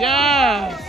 Yes.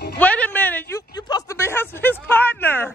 Wait a minute. You you supposed to be his his partner.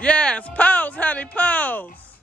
Yes. Pose, honey. Pose.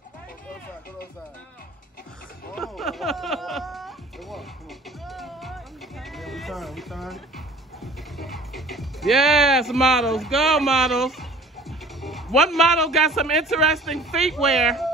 Yes, models. Go, models. One model got some interesting feetwear.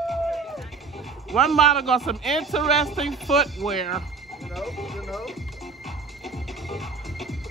One model got some interesting footwear. You know, you know.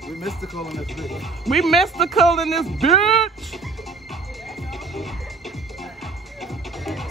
We mystical in this bitch. We mystical in this bitch.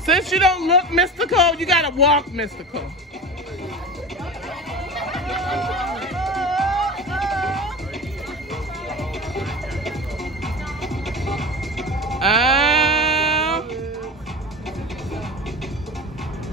Since you don't look mystical, you gotta walk mystical.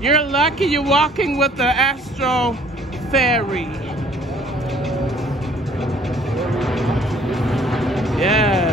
You're lucky you're walking with the Astro Fairy. Yeah.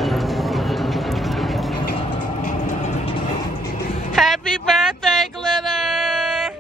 Happy birthday, Glitter!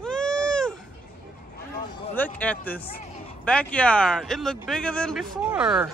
Woo! Look at this backyard. It looked bigger than before.